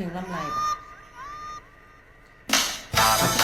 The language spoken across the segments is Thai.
ถึงลำไร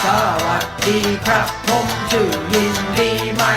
สวัสดีครับ ผมชื่อยินดีไม่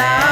ล้ว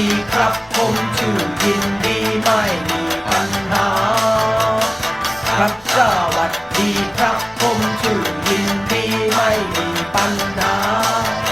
ดีครับผมชื่อยินดีไม่มีปัญหา ครับสวัสดีครับผมชื่อยินดีไม่มีปัญหา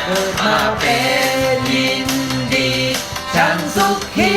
เกิดมาเป็นยินดี ฉันสุขี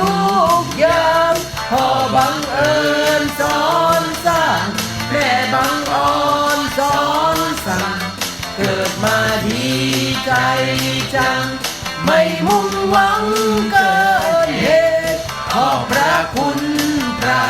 ทุกอย่างพ่อบังเอิญสอนสร้างแม่บังอ่อนสอนสั่งเกิดมาดีใจจัง ไม่มุ่งหวังเกินเหตุขอบพระคุณพระ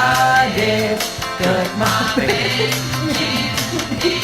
เดชเกิดมาเป็นยินดี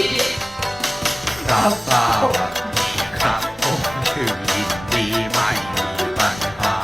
ครับสวัสดีครับผมชื่อยินดีไม่มีปัญหา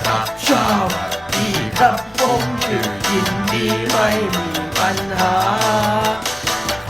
ครับสวัสดีครับผมชื่อยินดีไม่มีปัญหา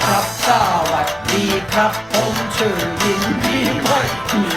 ครับสวัสดีครับผมชื่อยินดีไม่มี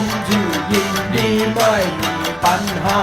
คนชื่อยินดีไม่มีปัญหา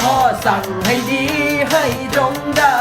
พ่อสั่งให้ดีให้ตรงได้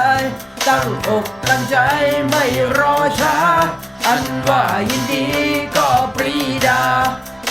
ตั้งอกตั้งใจไม่รอช้า อันว่ายินดีก็ปรีดา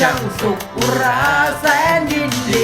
ช่างสุขุราแสนยินดี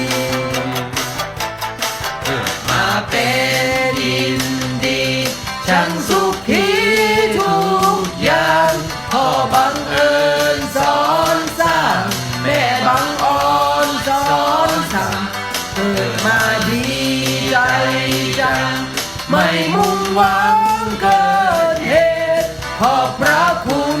หวังเกินเหตุขอบพระคุณ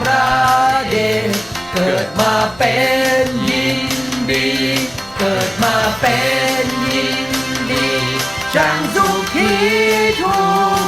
พระเดชเกิดมาเป็นยินดี เกิดมาเป็นยินดีช่างสุขีทุ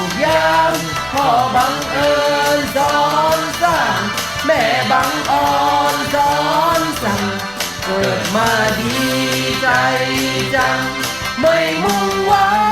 กอย่างพ่อบังเอิญสอนสร้างแม่บังอ่อนสอนสั่งเกิดมาดีใจจัง ไม่มุ่งหวัง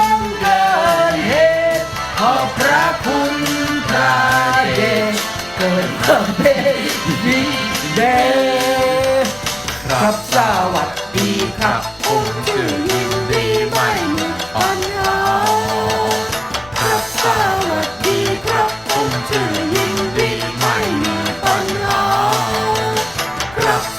de